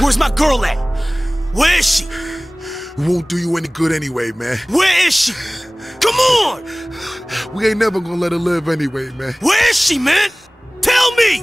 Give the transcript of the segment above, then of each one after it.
Where's my girl at? Where is she? It won't do you any good anyway, man. Where is she? Come on! We ain't never gonna let her live anyway, man. Where is she, man? Tell me!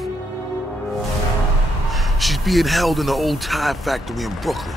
She's being held in the old tire factory in Brooklyn.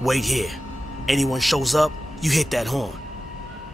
Wait here. Anyone shows up, you hit that horn.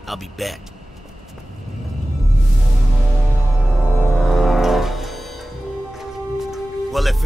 I'll be back.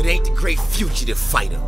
Ain't the great fugitive fighter.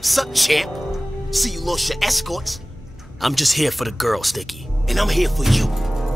Sup, champ? See you lost your escorts, I'm just here for the girl, Sticky. and I'm here for you.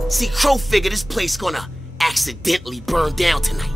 See, Crow figure this place gonna accidentally burn down tonight,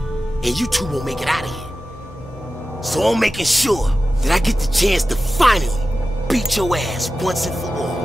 and you two won't make it out of here. So I'm making sure that I get the chance to finally beat your ass once and for all.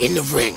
In the ring.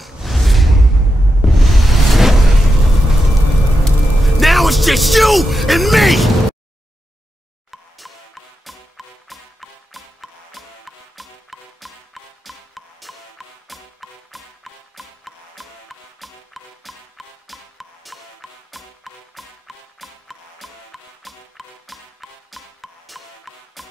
Now it's just you and me!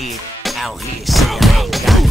need out here so I ain't got.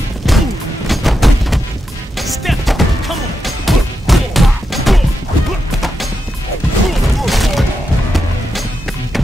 Step, come on.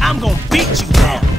I'm gonna beat you down.